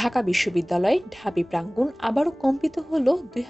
ঢাকা বিশ্ববিদ্যালয় ঢাবি প্রাঙ্গণ আবারও কম্পিত হল দুই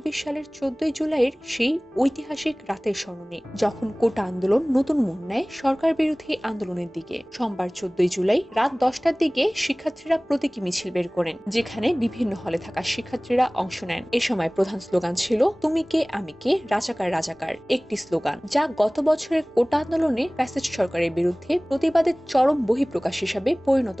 সালের চোদ্দই জুলাইয়ের সেই ঐতিহাসিক রাতের স্মরণে, যখন কোটা আন্দোলন নতুন মোড় নেয় সরকার বিরোধী আন্দোলনের দিকে। সোমবার চোদ্দই জুলাই রাত দশটার দিকে শিক্ষার্থীরা প্রতীকী মিছিল বের করেন, যেখানে বিভিন্ন হলে থাকা শিক্ষার্থীরা অংশ নেন। এ সময় প্রধান স্লোগান ছিল, তুমি কে, আমি কে, রাজাকার রাজাকার। একটি স্লোগান, যা গত বছরের কোটা আন্দোলনে ফ্যাসিস্ট সরকারের বিরুদ্ধে প্রতিবাদের চরম বহিঃপ্রকাশ হিসাবে পরিণত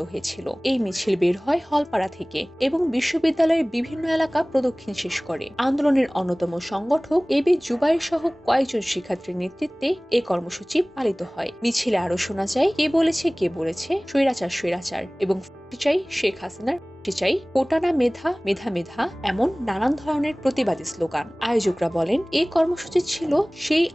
হয়েছিল। এই মিছিল বের হয় হলপাড়া থেকে এবং বিশ্ববিদ্যালয়ের বিভিন্ন এলাকা প্রদক্ষিণ শেষ করে। আন্দোলনের অন্যতম সংগঠক এবি জুবাইর সহ কয়েকজন শিক্ষার্থীর নেতৃত্বে এই কর্মসূচি পালিত হয়। মিছিলে আরও শোনা যায়, কে বলেছে কে বলেছে, স্বৈরাচার স্বৈরাচার এবং চাই শেখ হাসিনার চাই কোটানা মেধা মেধা মেধা এমন নানান ধরনের প্রতিবাদী স্লোগান। আয়োজকরা বলেন এই কর্মসূচি ছিল সেই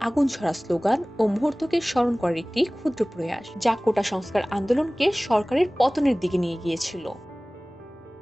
আগুন ছড়া স্লোগান ও মুহূর্তকে স্মরণ করার একটি ক্ষুদ্র প্রয়াস, যা কোটা সংস্কার আন্দোলনকে সরকারের পতনের দিকে নিয়ে গিয়েছিল।